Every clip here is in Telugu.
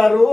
గారు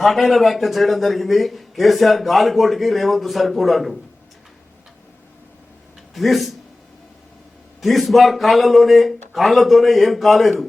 ఘాటైన వ్యాఖ్య చేయడం జరిగింది. కేసీఆర్ గాలికోటికి రేవంత్ సరిపోడు అంటూ తీస్ తీస్ బార్ కాళ్ళలోనే కాళ్ళతోనే ఏం కాలేదు.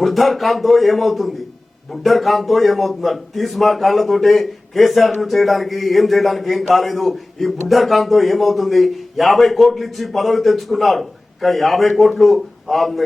బుద్ధర్ ఖాన్తో ఏమవుతుంది? బుడ్డర్ కాంతో ఏమవుతుంది? తీస్ బార్ కాళ్ళతోటే కేసీఆర్ చేయడానికి ఏం చేయడానికి ఏం కాలేదు. ఈ బుడ్డర్ కాంతో ఏమవుతుంది? యాభై కోట్లు ఇచ్చి పదవి తెచ్చుకున్నాడు. ఇంకా యాభై కోట్లు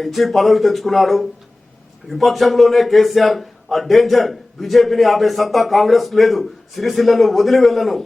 ఇచ్చి పదవి తెచ్చుకున్నాడు. విపక్షంలోనే కేసీఆర్ ఆ డేంజర్. బీజేపీని ఆపే సత్తా కాంగ్రెస్ లేదు. సిరిసిల్లను వదిలి వెళ్ళను.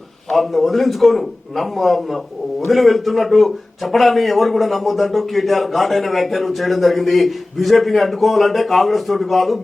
వదిలించుకోను. నమ్మ వదిలి వెళ్తున్నట్టు చెప్పడాన్ని ఎవరు కూడా నమ్మొద్దంటూ కేటీఆర్ ఘాటైన వ్యాఖ్యలు చేయడం జరిగింది. బీజేపీని అడ్డుకోవాలంటే కాంగ్రెస్ తోటి కాదు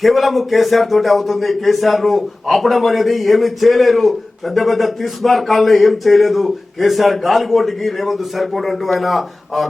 కేవలం కేసీఆర్ తోటి అవుతుంది. కేసీఆర్ను ఆపడం అనేది ఏమి చేయలేరు. పెద్ద పెద్ద తీసుమార్ ఏం చేయలేదు. కేసీఆర్ గాలికోటికి రేవంత్ సరిపోడంటూ ఆయన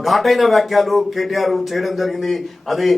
ఘాటైన వ్యాఖ్యలు కేటీఆర్ చేయడం జరిగింది. అది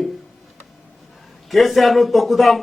కేసీఆర్ను తొక్కుతాం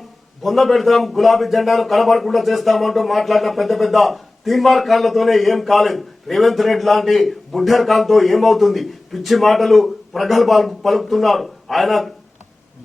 బొంద పెడతాం గులాబీ జెండాను కనబడకుండా చేస్తామంటూ మాట్లాడిన పెద్ద పెద్ద తీన్మార్ ఖాన్లతోనే ఏం కాలేదు. రేవంత్ రెడ్డి లాంటి బుడ్డర్ ఖాన్తో ఏమవుతుంది? పిచ్చి మాటలు ప్రగల్భాలు పలుకుతున్నాడు. ఆయన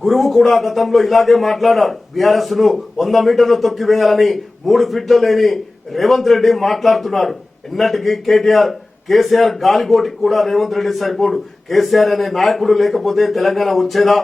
గురువు కూడా గతంలో ఇలాగే మాట్లాడాడు బీఆర్ఎస్ను వంద మీటర్లు తొక్కివేయాలని మూడు ఫీట్లు లేని రేవంత్ రెడ్డి మాట్లాడుతున్నాడు. ఎన్నటికీ కేటీఆర్ కేసీఆర్ గాలిగోటికి కూడా రేవంత్ రెడ్డి సరిపోడు. కేసీఆర్ అనే నాయకుడు లేకపోతే తెలంగాణ వచ్చేదా?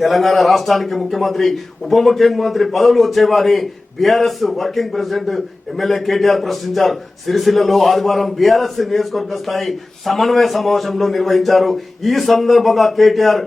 తెలంగాణ రాష్ట్రానికి ముఖ్యమంత్రి ఉప ముఖ్యమంత్రి పదవులు వచ్చేవని BRS working president MLA KTR ప్రశ్నించారు. సిరిసిల్లలో ఆదివారం బీఆర్ఎస్ నియోజకవర్గ స్థాయి సమన్వయ సమావేశంలో నిర్వహించారు. ఈ సందర్భంగా కేటీఆర్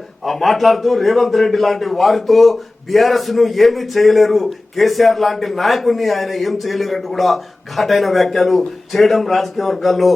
మాట్లాడుతూ రేవంత్ రెడ్డి లాంటి వారితో బీఆర్ఎస్ను ఏమీ చేయలేరు. కేసీఆర్ లాంటి నాయకుడిని ఆయన ఏం చేయలేరంటూ కూడా ఘాటైన వ్యాఖ్యలు చేయడం రాజకీయ వర్గాల్లో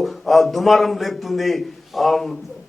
దుమారం లేపుతుంది.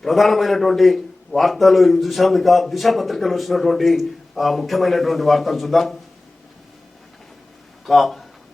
ప్రధానమైనటువంటి వార్తలు ఇవి చూసాం ఇక దిశ పత్రికలు వచ్చినటువంటి ముఖ్యమైనటువంటి వార్తలు చూద్దాం.